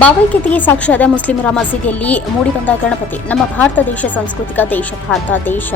ಭಾವೈಕ್ಯತೆಗೆ ಸಾಕ್ಷಾದ ಮುಸ್ಲಿಮರ ಮಸೀದಿಯಲ್ಲಿ ಮೂಡಿಬಂದ ಗಣಪತಿ. ನಮ್ಮ ಭಾರತ ದೇಶ, ಸಾಂಸ್ಕೃತಿಕ ದೇಶ, ಭಾರತ ದೇಶ,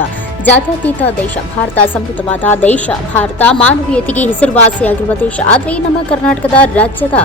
ಜಾತ್ಯತೀತ ದೇಶ, ಭಾರತ ಸಮೃದ್ಧವಾದ ದೇಶ, ಭಾರತ, ಮಾನವೀಯತೆಗೆ ಹೆಸರುವಾಸಿಯಾಗಿರುವ ದೇಶ. ಆದರೆ ನಮ್ಮ ಕರ್ನಾಟಕದ ರಾಜ್ಯದ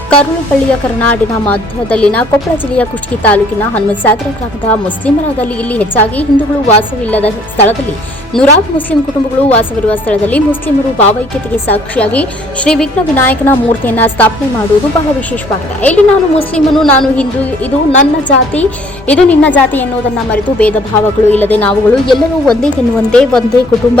ಕರುಳುಪಳ್ಳಿಯ ಕರ್ನಾಡಿನ ಮಧ್ಯದಲ್ಲಿನ ಕೊಪ್ಪಳ ಜಿಲ್ಲೆಯ ಕುಷ್ಕಿ ತಾಲೂಕಿನ ಹನುಮಸಾಗರ ಗ್ರಾಮದ ಮುಸ್ಲಿಮರಾದಲ್ಲಿ ಇಲ್ಲಿ ಹೆಚ್ಚಾಗಿ ಹಿಂದೂಗಳು ವಾಸವಿಲ್ಲದ ಸ್ಥಳದಲ್ಲಿ ನೂರಾರು ಮುಸ್ಲಿಂ ಕುಟುಂಬಗಳು ವಾಸವಿರುವ ಸ್ಥಳದಲ್ಲಿ ಮುಸ್ಲಿಮರು ಭಾವೈಕ್ಯತೆಗೆ ಸಾಕ್ಷಿಯಾಗಿ ಶ್ರೀ ವಿಘ್ನ ವಿನಾಯಕನ ಮೂರ್ತಿಯನ್ನು ಸ್ಥಾಪನೆ ಮಾಡುವುದು ಬಹಳ ವಿಶೇಷವಾಗಿದೆ. ಇಲ್ಲಿ ನಾನು ಮುಸ್ಲಿಮನು, ನಾನು ಹಿಂದೂ, ಇದು ನನ್ನ ಜಾತಿ, ಇದು ನಿನ್ನ ಜಾತಿ ಎನ್ನುವುದನ್ನು ಮರೆತು ಭೇದ ಭಾವಗಳು ಇಲ್ಲದೆ ನಾವುಗಳು ಎಲ್ಲರೂ ಒಂದೇ ಎನ್ನುವಂತೆ, ಒಂದೇ ಕುಟುಂಬ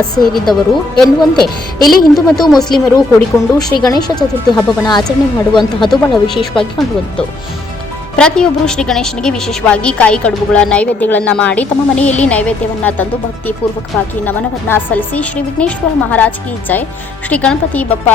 ಸೇರಿದವರು ಎನ್ನುವಂತೆ. ಇಲ್ಲಿ ಹಿಂದೂ ಮತ್ತು ಮುಸ್ಲಿಮರು ಕೂಡಿಕೊಂಡು ಶ್ರೀ ಗಣೇಶ ಚತುರ್ಥಿ ಹಬ್ಬವನ್ನು ಆಚರಣೆ ಮಾಡುವಂತಹದ್ದು ಬಹಳ ವಿಶೇಷವಾಗಿ ಕಂಡುಬಂತು. ಪ್ರತಿಯೊಬ್ಬರು ಶ್ರೀ ಗಣೇಶನಿಗೆ ವಿಶೇಷವಾಗಿ ಕಾಯಿ ಕಡುಬುಗಳ ನೈವೇದ್ಯಗಳನ್ನು ಮಾಡಿ ತಮ್ಮ ಮನೆಯಲ್ಲಿ ನೈವೇದ್ಯವನ್ನ ತಂದು ಭಕ್ತಿ ಪೂರ್ವಕವಾಗಿ ನಮನವನ್ನ ಸಲ್ಲಿಸಿ ಶ್ರೀ ವಿಘ್ನೇಶ್ವರ ಮಹಾರಾಜ್ ಕಿ ಜೈ. ಶ್ರೀ ಗಣಪತಿ ಬಪ್ಪ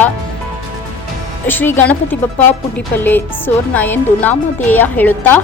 ಶ್ರೀ ಗಣಪತಿ ಬಪ್ಪ ಪುಡ್ಡಿಪಲ್ಲೆ ಸೋರ್ನ ಎಂದು ನಾಮಧೇಯ ಹೇಳುತ್ತಾ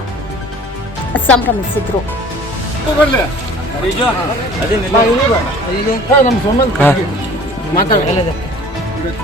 ಸಂಭ್ರಮಿಸಿದ್ರು.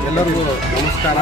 ಎಲ್ಲರಿಗೂ ನಮಸ್ಕಾರ.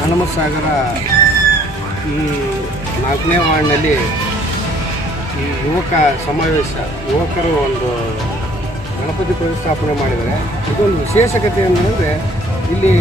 ಹನುಮಸಾಗರ ಈ ನಾಲ್ಕನೇ ವಾರ್ಡ್ನಲ್ಲಿ ಈ ಯುವಕ ಸಮಾವೇಶ, ಯುವಕರು ಒಂದು ಗಣಪತಿ ಪ್ರತಿಷ್ಠಾಪನೆ ಮಾಡಿದರೆ ಇದೊಂದು ವಿಶೇಷಕತೆ ಏನಂದರೆ ಇಲ್ಲಿ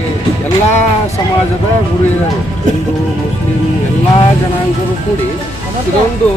ಎಲ್ಲ ಸಮಾಜದ ಗುರು ಹಿಂದೂ, ಮುಸ್ಲಿಂ, ಎಲ್ಲ ಜನಾಂಗರು ಕೂಡಿ ಇದೊಂದು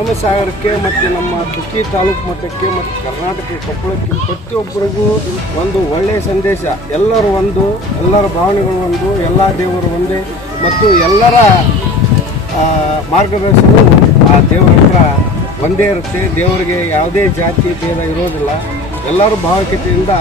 ಹನುಮಸಾಗರಕ್ಕೆ ಮತ್ತು ನಮ್ಮ ತುಕ್ಕಿ ತಾಲೂಕು ಮಟ್ಟಕ್ಕೆ ಮತ್ತು ಕರ್ನಾಟಕ ಕೊಪ್ಪಳಕ್ಕೆ ಪ್ರತಿಯೊಬ್ಬರಿಗೂ ಒಂದು ಒಳ್ಳೆಯ ಸಂದೇಶ. ಎಲ್ಲರೂ ಒಂದು, ಎಲ್ಲರ ಭಾವನೆಗಳು ಒಂದು, ಎಲ್ಲ ದೇವರು ಒಂದೇ ಮತ್ತು ಎಲ್ಲರ ಮಾರ್ಗದರ್ಶನ ಆ ದೇವರ ಹತ್ರ ಒಂದೇ ಇರುತ್ತೆ. ದೇವರಿಗೆ ಯಾವುದೇ ಜಾತಿ ಭೇದ ಇರೋದಿಲ್ಲ. ಎಲ್ಲರೂ ಭಾವೈಕ್ಯತೆಯಿಂದ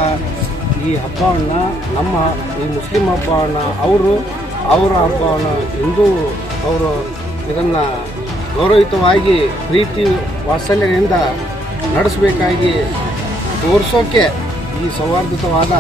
ಈ ಹಬ್ಬವನ್ನು, ನಮ್ಮ ಈ ಮುಸ್ಲಿಂ ಹಬ್ಬವನ್ನು ಅವರು, ಅವರ ಹಬ್ಬವನ್ನು ಹಿಂದೂ ಅವರು ಇದನ್ನು ಗೌರವಯುತವಾಗಿ ಪ್ರೀತಿ ವಾತ್ಸಲ್ಯದಿಂದ ನಡೆಸಬೇಕಾಗಿ ತೋರಿಸೋಕೆ ಈ ಸೌಹಾರ್ದಯುತವಾದ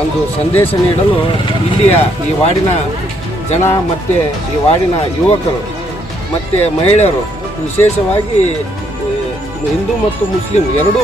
ಒಂದು ಸಂದೇಶ ನೀಡಲು ಇಲ್ಲಿಯ ಈ ವಾರ್ಡಿನ ಜನ ಮತ್ತು ಈ ವಾರ್ಡಿನ ಯುವಕರು ಮತ್ತು ಮಹಿಳೆಯರು, ವಿಶೇಷವಾಗಿ ಹಿಂದೂ ಮತ್ತು ಮುಸ್ಲಿಂ ಎರಡೂ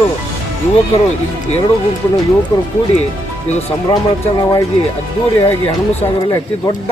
ಯುವಕರು, ಎರಡು ಗುಂಪಿನ ಯುವಕರು ಕೂಡಿ ಇದು ಸಂಭ್ರಮಾಚರಣವಾಗಿ ಅದ್ಧೂರಿಯಾಗಿ ಹನುಮಸಾಗರಲ್ಲಿ ಅತಿ ದೊಡ್ಡ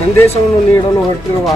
ಸಂದೇಶವನ್ನು ನೀಡಲು ಹೊರಟಿರುವ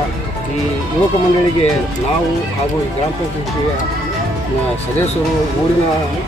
ಈ ಯುವಕ ಮಂಡಳಿಗೆ ನಾವು ಹಾಗೂ ಈ ಗ್ರಾಮ ಪಂಚಾಯತಿಯ ಸದಸ್ಯರು, ಊರಿನ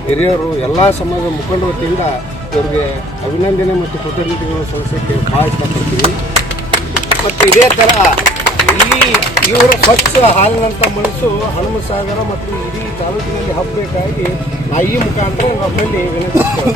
ಹಿರಿಯರು, ಎಲ್ಲ ಸಮಾಜದ ಮುಖಂಡ ವತಿಯಿಂದ ಇವರಿಗೆ ಅಭಿನಂದನೆ ಮತ್ತು ಕೃತಜ್ಞತೆಗಳು ಸಲ್ಲಿಸೋಕ್ಕೆ ಭಾಳ ಇಷ್ಟಪಡ್ತೀವಿ ಮತ್ತು ಇದೇ ಥರ ಈ ಇವರ ಸ್ವಚ್ಛ ಹಾಲಿನಂಥ ಮನಸ್ಸು ಹನುಮಸಾಗರ ಮತ್ತು ಇಡೀ ತಾಲೂಕಿನಲ್ಲಿ ಹಬ್ಬಬೇಕಾಗಿ ನಾ ಈ ಮುಖಾಂತರ ನಮ್ಮಲ್ಲಿ ವಿನಂತಿಸ್ತೇವೆ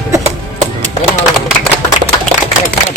ಧನ್ಯವಾದಗಳು.